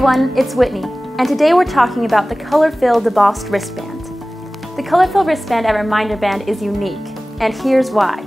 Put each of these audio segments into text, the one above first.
everyone, it's Whitney, and today we're talking about the Colorfill Debossed Wristband. The Colorfill wristband at Reminderband is unique, and here's why.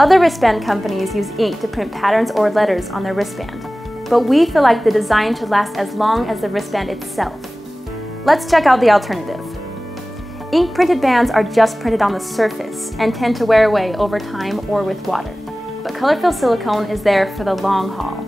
Other wristband companies use ink to print patterns or letters on their wristband, but we feel like the design should last as long as the wristband itself. Let's check out the alternative. Ink printed bands are just printed on the surface and tend to wear away over time or with water, but Colorfill silicone is there for the long haul.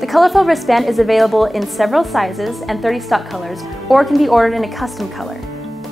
The Colorfill wristband is available in several sizes and 30 stock colors, or can be ordered in a custom color.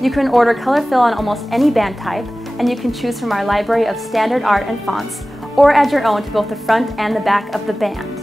You can order color fill on almost any band type, and you can choose from our library of standard art and fonts, or add your own to both the front and the back of the band.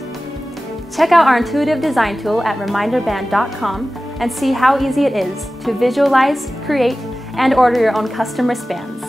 Check out our intuitive design tool at reminderband.com and see how easy it is to visualize, create, and order your own custom wristbands.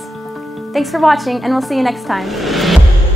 Thanks for watching, and we'll see you next time.